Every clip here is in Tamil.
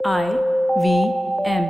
I V M.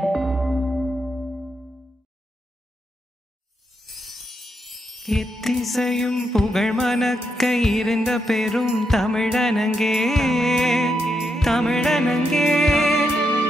எத்திசையும் புகழ் மணக்க இருந்த பெரும் தமிழனங்கே தமிழனங்கே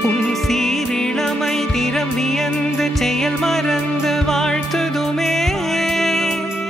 உன் சீரிழமை திறம் வியந்து செயல் மறந்து வாழ்த்துதுமே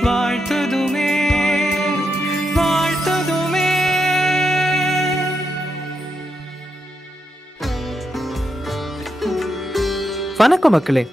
வாழ்த்துதுமே வணக்கம் மக்களே.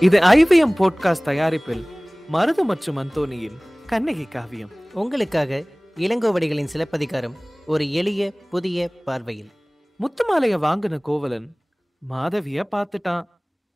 இது ஐவிஎம் போட்காஸ்ட் தயாரிப்பில் மருது மற்றும் அந்தோனியின் கண்ணகி காவியம். உங்களுக்காக இளங்கோவடிகளின் சிலப்பதிகாரம் ஒரு எளிய புதிய பார்வையில். முத்துமாலைய வாங்கின கோவலன் மாதவிய பார்த்துட்டான்.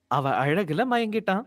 அவ அழகுல மயங்கிட்டான்.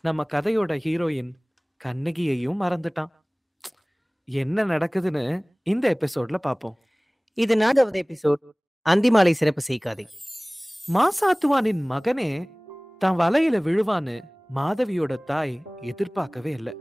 நம்ம கதையோட ஹீரோயின் கண்ணகியையும் மறந்துட்டான். என்ன நடக்குதுன்னு இந்த எபிசோட்ல பாப்போம் இது நான்காவது எபிசோட் அந்திமாலை சிறப்பு செய்காதே. மாசாத்துவானின் மகனே தான் வலையில விழுவான்னு மாதவியோட தாய் எதிர்பார்க்கவே இல்லை.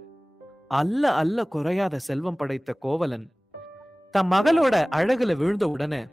அல்ல அல்ல குறையாத செல்வம் படைத்த கோவலன் தன் மகளோட அழகுல விழுந்த உடனே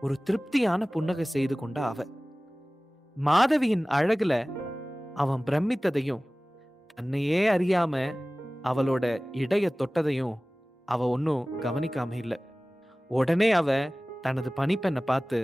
ஒரு திருப்தியான புன்னகை செய்து கொண்ட அவ. மாதவியின் அழகுல அவன் பிரமித்ததையும் தன்னையே அறியாம அவளோட இடைய தொட்டதையும் அவ ஒன்னும் கவனிக்காம இல்ல. உடனே அவ தனது பணிப்பெண்ணை பார்த்து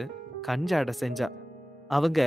கஞ்சாட செஞ்சா. அவங்க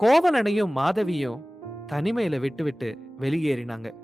கோவலனையும் மாதவியும் தனிமையில விட்டுவிட்டு வெளியேறினாங்க.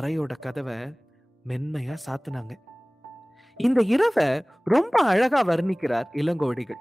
அறையோட கதவை மென்மையா சாத்துனாங்க. இந்த இரவை ரொம்ப அழகா வர்ணிக்கிறார் இளங்கோடிகள்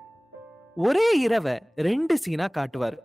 ஒரே இரவை ரெண்டு சீனா காட்டுவார்.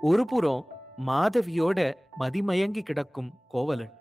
ஒரு புறம் மாதவியோட மதிமயங்கி கிடக்கும் கோவலன்.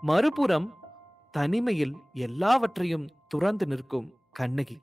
மறுபுறம் தனிமையில் எல்லாவற்றையும் துறந்து நிற்கும் கண்ணகி.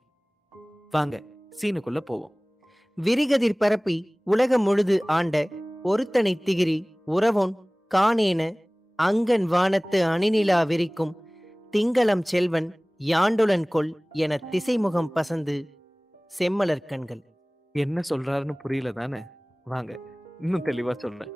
வாங்க சீனுக்குள்ள போவோம். விரிகதிர் பரப்பி உலகம் முழுது ஆண்ட ஒருத்தனை திகிரி உறவோன் காணேன அங்கன் வானத்து அணிநிலா விரிக்கும் திங்களம் செல்வன் யாண்டுலன் கொள் என திசைமுகம் பசந்து செம்மலர் கண்கள். என்ன சொல்றாருன்னு புரியல தானே? வாங்க இன்னும் தெளிவா சொல்றேன்.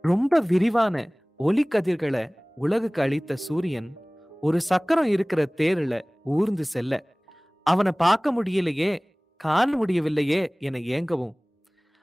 ரொம்ப விரிவான ஒலி கதிர்களை உலகுக்கு அளித்த சூரியன் ஒரு சக்கரம் இருக்கிற தேருல ஊர்ந்து செல்ல அவனை பார்க்க முடியலையே காண முடியவில்லையே என ஏங்கவும்.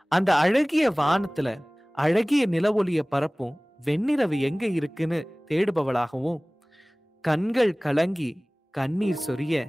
அந்த அழகிய வானத்துல அழகிய நிலவொளிய பரப்பும் வெண்ணிரவு எங்க இருக்குன்னு தேடுபவளாகவும் கண்கள் கலங்கி கண்ணீர் சொரிய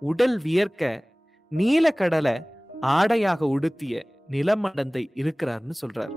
உடல் வியர்க்க நீலக்கடலை ஆடையாக உடுத்திய நிலமடந்தை இருக்கிறார்னு சொல்றார்.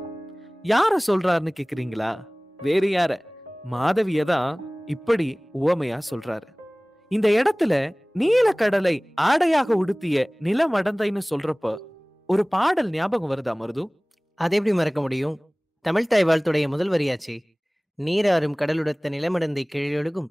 யார சொல்றாருன்னு கேக்குறீங்களா? வேறு யார? மாதவிய தான் இப்படி உவமையா சொல்றாரு. இந்த இடத்துல நீலக்கடலை ஆடையாக உடுத்திய நிலமடந்தைன்னு சொல்றப்ப ஒரு பாடல் ஞாபகம் வருதா மருது? அதை எப்படி மறக்க முடியும்? தமிழ்தாய் வாழ்த்துடைய முதல் வரியாச்சே. நீராறும் கடலுடத்த நிலமடந்தை கிழொழுகும்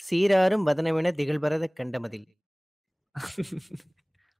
சீராறும் வதனமென திகழ்பரத கண்டமதில்.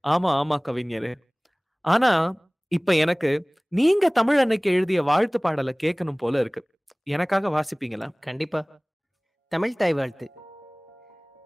ஆமா ஆமா கவிஞரே. ஆனா இப்ப எனக்கு நீங்க தமிழ் அன்னைக்கு எழுதிய வாழ்த்து பாடலை கேட்கணும் போல இருக்கு. எனக்காக வாசிப்பீங்களா? கண்டிப்பா. தமிழ்தாய் வாழ்த்து.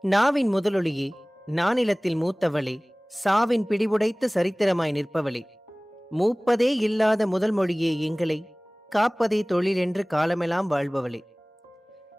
நாவின் முதலொளியே நானிலத்தில் மூத்தவளே சாவின் பிடிவுடைத்து சரித்திரமாய் நிற்பவளே. மூப்பதே இல்லாத முதல் மொழியே எங்களை காப்பதே தொழில் என்று காலமெல்லாம் வாழ்பவளே.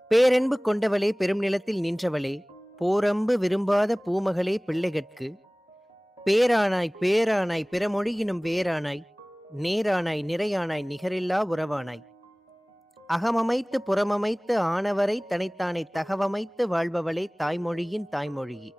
பேரன்பு கொண்டவளே பெரும் நிலத்தில் நின்றவளே போரம்பு விரும்பாத பூமகளே பிள்ளைகட்கு. பேரானாய் பேரானாய் பிறமொழியினும் வேரானாய் நேரானாய் நிறையானாய் நிகரில்லா உறவானாய். அகமமைத்து புறமமைத்து ஆனவரை தனித்தானை தகவமைத்து வாழ்பவளே தாய்மொழியின் தாய்மொழியே.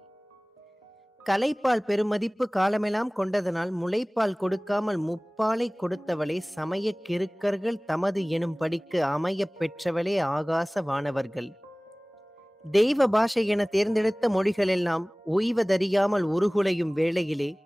கலைப்பால் பெருமதிப்பு காலமெல்லாம் கொண்டதனால் முளைப்பால் கொடுக்காமல் முப்பாலை கொடுத்தவளே சமய கிருக்கர்கள் தமது எனும் படிக்கு அமையப் பெற்றவளே ஆகாச வானவர்கள். தெய்வ பாஷை என தேர்ந்தெடுத்த மொழிகளெல்லாம் உய்வதறியாமல் உருகுலையும் வேளையிலே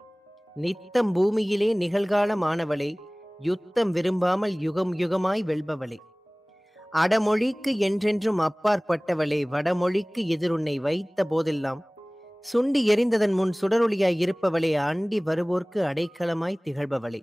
நித்தம் பூமியிலே நிகழ்காலமானவளே யுத்தம் விரும்பாமல் யுகம் யுகமாய் வெல்பவளே. அடமொழிக்கு என்றென்றும் அப்பாற்பட்டவளே வடமொழிக்கு எதிருன்னை வைத்த போதெல்லாம் சுண்டி எரிந்ததன் முன் சுடரொளியாய் இருப்பவளே அண்டி வருவோர்க்கு அடைக்கலமாய் திகழ்பவளே.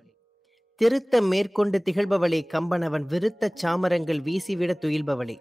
திருத்தம் மேற்கொண்டு திகழ்பவளே கம்பனவன் விருத்த சாமரங்கள் வீசிவிட துயில்பவளே.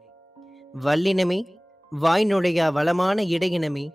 வல்லினமே வாய் நுழையா வளமான இடையினமே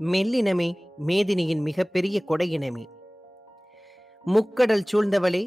மெல்லினமே மேதினியின் மிகப்பெரிய கொடையினமே. முக்கடல் சூழ்ந்தவளே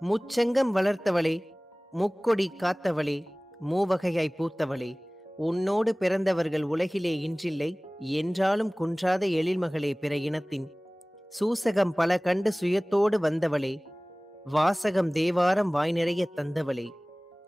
முச்சங்கம் வளர்த்தவளே முக்கொடி காத்தவளே மூவகையாய் பூத்தவளே உன்னோடு பிறந்தவர்கள் உலகிலே இன்றில்லை என்றாலும் குன்றாத எழில்மகளே பிற இனத்தின். சூசகம் பல கண்டு சுயத்தோடு வந்தவளே வாசகம் தேவாரம் வாய் நிறைய தந்தவளே.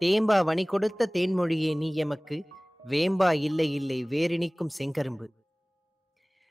தேம்பா வணி கொடுத்த தேன்மொழியே நீ எமக்கு வேம்பா இல்லை இல்லை வேறினிக்கும் செங்கரும்பு.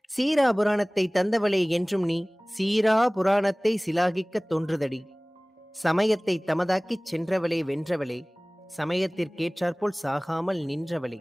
சீரா புராணத்தை தந்தவளே என்றும் நீ சீரா புராணத்தை சிலாகிக்க தோன்றுதடி. சமயத்தை தமதாக்கிச் சென்றவளே வென்றவளே சமயத்திற்கேற்றாற்போல் சாகாமல் நின்றவளே.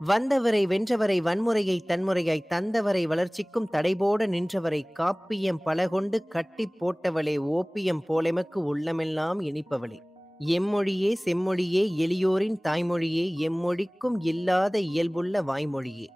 வந்தவரை வென்றவரை வன்முறையை தன்முறையாய் தந்தவரை வளர்ச்சிக்கும் தடைபோட நின்றவரை காப்பியம் பல கொண்டு கட்டி போட்டவளே ஓப்பியம் போலெமக்கு உள்ளமெல்லாம் இனிப்பவளே. எம்மொழியே செம்மொழியே எளியோரின் தாய்மொழியே எம்மொழிக்கும் இல்லாத இயல்புள்ள வாய்மொழியே.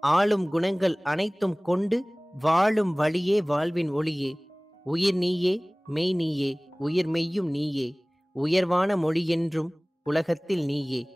ஆளும் குணங்கள் அனைத்தும் கொண்டு வாழும் வழியே வாழ்வின் ஒளியே. உயிர் நீயே மெய் நீயே உயிர் மெய்யும் நீயே உயர்வான மொழி என்றும் உலகத்தில் நீயே.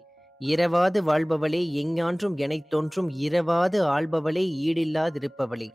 இரவாது வாழ்பவளே எஞ்ஞான்றும் எனைத் தோன்றும் இரவாது ஆள்பவளே ஈடில்லாதிருப்பவளே.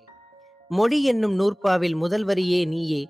மொழி என்னும் நூற்பாவில் முதல்வரியே நீயே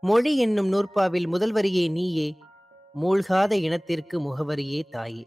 மொழி என்னும் நூற்பாவில் முதல்வரியே நீயே மூழ்காத இனத்திற்கு முகவரியே தாயே.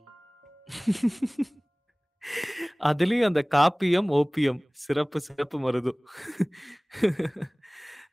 அதுலயும் அந்த காப்பியம் ஓப்பியம் சிறப்பு சிறப்பு மருதும்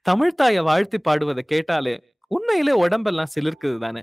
தமிழ்த்தாய வாழ்த்தி பாடுவதை கேட்டாலே உண்மையிலே உடம்பெல்லாம் சிலிர்க்குது தானே?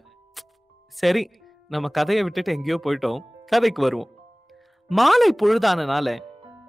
சரி நம்ம கதையை விட்டுட்டு எங்கேயோ போயிட்டோம். கதைக்கு வருவோம். மாலை பொழுதானனால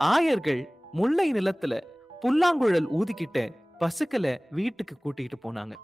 ஆயர்கள் முல்லை நிலத்துல புல்லாங்குழல் ஊதிக்கிட்ட பசுக்களை வீட்டுக்கு கூட்டிகிட்டு போனாங்க.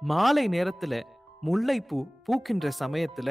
மாலை நேரத்துல முல்லைப்பூ பூக்கின்ற சமயத்துல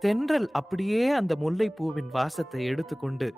தென்றல் அப்படியே அந்த முல்லைப்பூவின் வாசத்தை எடுத்துக்கொண்டு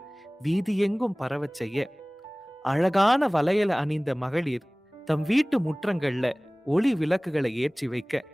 வீதியெங்கும் பரவச் செய்ய அழகான வளையல அணிந்த மகளிர் தம் வீட்டு முற்றங்கள்ல ஒளி விளக்குகளை ஏற்றி வைக்க.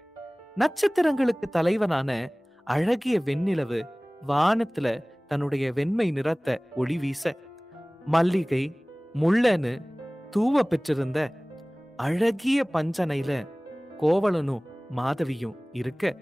நட்சத்திரங்களுக்கு தலைவனான அழகிய வெண்ணிலவு வானத்துல தன்னுடைய வெண்மை நிறத்த ஒளி வீச. மல்லிகை முள்ளனு தூவ பெற்றிருந்த அழகிய பஞ்சனையில கோவலனும் மாதவியும் இருக்க.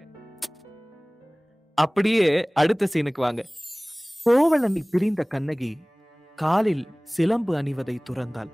அப்படியே அடுத்த சீனுக்கு வாங்க. கோவலனை பிரிந்த கண்ணகி காலில் சிலம்பு அணிவதை துறந்தாள்.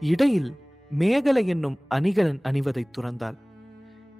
இடையில் மேகலை என்னும் அணிகலன் அணிவதை துறந்தாள்.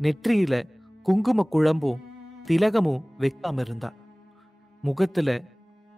நெற்றியில குங்கும குழம்பும் திலகமும் வைக்காம இருந்தா முகத்துல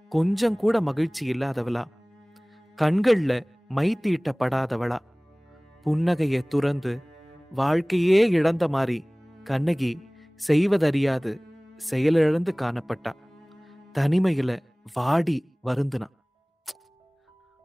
கொஞ்சம் கூட மகிழ்ச்சி இல்லாதவளா. கண்கள்ல மை தீட்டப்படாதவளா. புன்னகையை துறந்து வாழ்க்கையே இழந்த மாதிரி கண்ணகி செய்வதறியாது செயலிழந்து காணப்பட்டா. தனிமையில வாடி வருந்துனா.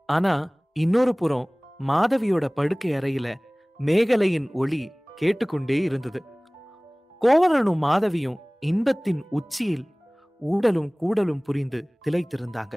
ஆனா இன்னொரு புறம் மாதவியோட படுக்கை அறையில மேகலையின் ஒளி கேட்டுக்கொண்டே இருந்தது. கோவலனும் மாதவியும் இன்பத்தின் உச்சியில் ஊடலும் கூடலும் புரிந்து திளைத்திருந்தாங்க.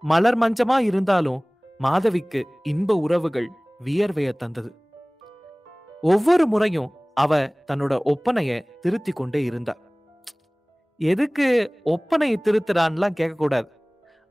மலர் மஞ்சமா இருந்தாலும் மாதவிக்கு இன்ப உறவுகள் வியர்வைய தந்தது. ஒவ்வொரு முறையும் அவ தன்னோட ஒப்பனைய திருத்தி கொண்டே இருந்தா. எதுக்கு ஒப்பனையை திருத்துறான்லாம் கேட்கக்கூடாது.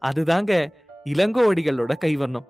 அதுதாங்க இளங்கோவடிகளோட கைவண்ணம்.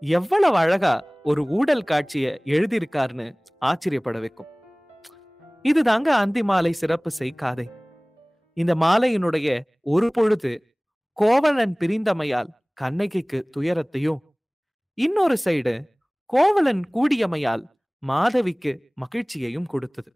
எவ்வளவு அழகா ஒரு ஊடல் காட்சியை எழுதியிருக்காருன்னு ஆச்சரியப்பட வைக்கும். இதுதாங்க அந்தி மாலை சிறப்பு செய் காதை இந்த மாலையினுடைய ஒரு பொழுது கோவலன் பிரிந்தமையால் கண்ணகிக்கு துயரத்தையும் இன்னொரு சைடு கோவலன் கூடியமையால் மாதவிக்கு மகிழ்ச்சியையும் கொடுத்தது.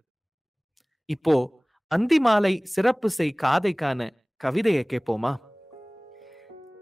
இப்போ அந்தி மாலை சிறப்பு செய் காதைக்கான கவிதையை கேட்போமா?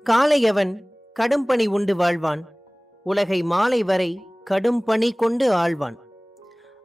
காளையவன் கடும்பணி உண்டு வாழ்வான். உலகை மாலை வரை கடும் பணி கொண்டு ஆழ்வான்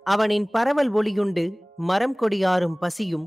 அவனின் பரவல் ஒளியுண்டு மரம் கொடியாரும் பசியும்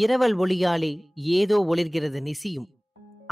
இரவல் ஒளியாலே ஏதோ ஒளிர்கிறது நிசியும்.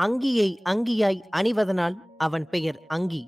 அங்கியை அங்கியாய் அணிவதனால் அவன் பெயர் அங்கி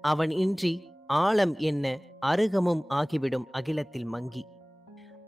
அவன் இன்றி ஆழம் என்ன அருகமும் ஆகிவிடும் அகிலத்தில் மங்கி.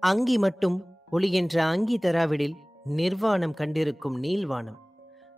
அங்கி மட்டும் ஒளி என்ற அங்கி தராவிடில் நிர்வாணம் கண்டிருக்கும் நீள்வானம்.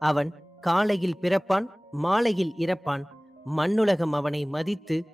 அவன் காலையில் பிறப்பான் மாலையில் இறப்பான் மண்ணுலகம் அவனை மதித்து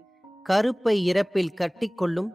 கருப்பை இறப்பில் கட்டிக்கொள்ளும்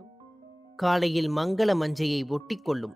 காலையில் மங்கள மஞ்சையை ஒட்டிக்கொள்ளும்.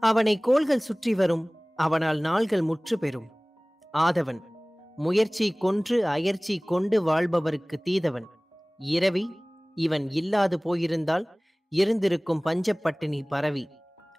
அவனை கோள்கள் சுற்றி வரும் அவனால் நாள்கள் முற்று பெறும். ஆதவன் முயற்சி கொன்று அயற்சி கொண்டு வாழ்பவருக்கு தீதவன். இரவி இவன் இல்லாது போயிருந்தால் இருந்திருக்கும் பஞ்சப்பட்டினி பரவி.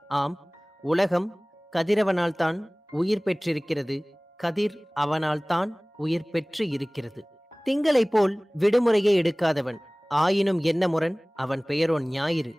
ஆம் உலகம் கதிரவனால் தான் உயிர் பெற்றிருக்கிறது கதிர் அவனால் தான் உயிர் பெற்று இருக்கிறது. திங்களை போல் விடுமுறையே எடுக்காதவன். ஆயினும் என்ன முரண்? அவன் பெயரோன் ஞாயிறு.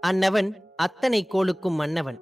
அன்னவன் அத்தனை கோளுக்கும் மன்னவன்.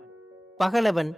பகலவன்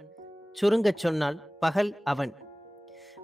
சுருங்கச் சொன்னால் பகல் அவன்.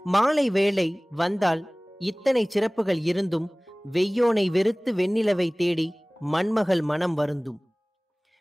மாலை வேளை வந்தால் இத்தனை சிறப்புகள் இருந்தும் வெய்யோனை வெறுத்து வெண்ணிலவை தேடி மண்மகள் மனம் வருந்தும்.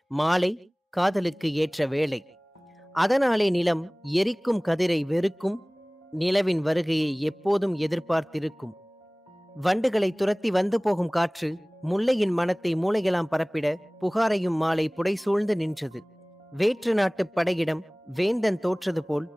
மாலை காதலுக்கு ஏற்ற வேளை. அதனாலே நிலம் எரிக்கும் கதிரை வெறுக்கும் நிலவின் வருகையை எப்போதும் எதிர்பார்த்திருக்கும். வண்டுகளை துரத்தி வந்து போகும் காற்று முல்லையின் மனத்தை மூளையெல்லாம் பரப்பிட புகாரையும் மாலை புடைசூழ்ந்து நின்றது. வேற்று நாட்டுப் படையிடம் வேந்தன் தோற்றது போல்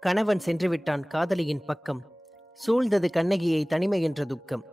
கணவன் சென்றுவிட்டான் காதலியின் பக்கம். சூழ்ந்தது கண்ணகியை தனிமை என்ற துக்கம்.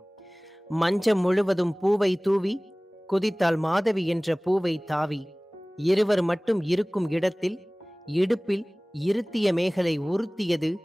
மஞ்சம் முழுவதும் பூவை தூவி குதித்தால் மாதவி என்ற பூவை தாவி. இருவர் மட்டும் இருக்கும் இடத்தில் இடுப்பில் இருத்திய மேகலை உறுத்தியது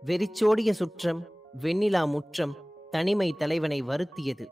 வெறிச்சோடிய சுற்றம் வெண்ணிலா முற்றம் தனிமை தலைவனை வருத்தியது.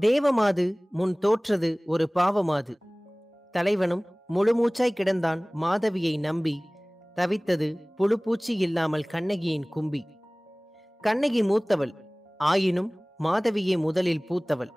தேவமாது முன் தோற்றது ஒரு பாவமாது. தலைவனும் முழுமூச்சாய் கிடந்தான் மாதவியை நம்பி தவித்தது புழுப்பூச்சி இல்லாமல் கண்ணகியின் கும்பி. கண்ணகி மூத்தவள் ஆயினும் மாதவியே முதலில் பூத்தவள்.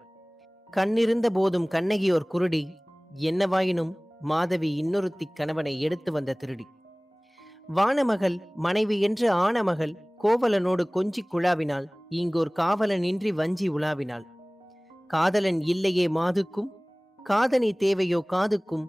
கண்ணிருந்த போதும் கண்ணகி ஒரு குருடி என்னவாயினும் மாதவி இன்னொருத்தி கணவனை எடுத்து வந்த திருடி. வானமகள் மனைவி என்று ஆனமகள் கோவலனோடு கொஞ்சி குழாவினாள் இங்கோர் காவலனின்றி வஞ்சி உலாவினாள் காதலன் இல்லையே மாதுக்கும் காதனி தேவையோ காதுக்கும்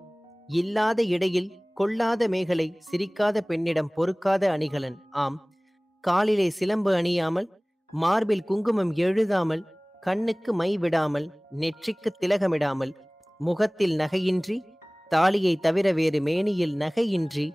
இல்லாத இடையில் கொள்ளாத மேகலை சிரிக்காத பெண்ணிடம் பொறுக்காத அணிகலன். ஆம் காலிலே சிலம்பு அணியாமல் மார்பில் குங்குமம் எழுதாமல் கண்ணுக்கு மை விடாமல் நெற்றிக்கு திலகமிடாமல் முகத்தில் நகையின்றி தாலியை தவிர வேறு மேனியில் நகையின்றி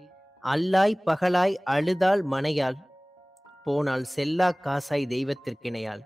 அல்லாய் பகலாய் அழுதாள் மனையாள். போனால் செல்லா காசாய் தெய்வத்திற்கிணையால்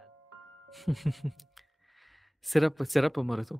சிறப்பு சிறப்பு மருது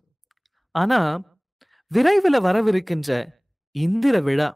ஆனா விரைவில் வரவிருக்கின்ற இந்திர விழா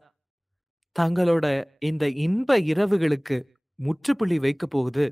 தங்களோட இந்த இன்ப இரவுகளுக்கு முற்றுப்புள்ளி வைக்க போகுது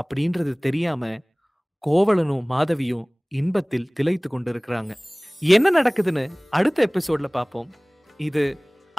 அப்படின்றது தெரியாம கோவலனும் மாதவியும் இன்பத்தில் திளைத்து கொண்டிருக்கிறாங்க. என்ன நடக்குதுன்னு அடுத்த எபிசோட்ல பார்ப்போம். இது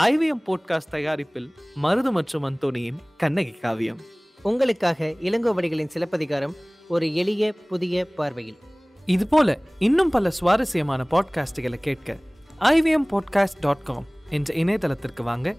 ஐவிஎம் போட்காஸ்ட் தயாரிப்பில் மருது மற்றும் அந்தோனியின் கண்ணகி காவியம். உங்களுக்காக இளங்கோவடிகளின் சிலப்பதிகாரம் ஒரு எளிய புதிய பார்வையில். இது போல இன்னும் பல சுவாரஸ்யமான பாட்காஸ்டுகளை கேட்க ஐவிஎம் பாட்காஸ்ட் டாட் காம் என்ற இணையதளத்திற்கு வாங்க.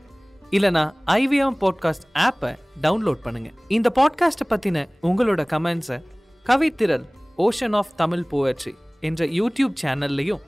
இல்லனா ஐவிஎம் பாட்காஸ்ட் ஆப்பை டவுன்லோட் பண்ணுங்க. இந்த பாட்காஸ்ட்டை பத்தின உங்களோட கமெண்ட்ஸை கவித்திரல் ஓஷன் ஆஃப் தமிழ் போயட்ரி என்ற யூடியூப் சேனல்லையும்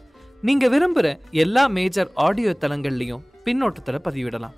நீங்க விரும்புகிற எல்லா மேஜர் ஆடியோ தளங்கள்லையும் பின்னோட்டத்தில் பதிவிடலாம்.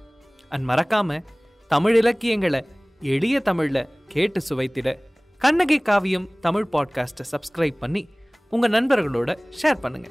அண்ட் மறக்காம தமிழ் இலக்கியங்களை எளிய தமிழ்ல கேட்டு சுவைத்திட கண்ணகி காவியம் தமிழ் பாட்காஸ்ட்டை சப்ஸ்கிரைப் பண்ணி உங்க நண்பர்களோட ஷேர் பண்ணுங்க.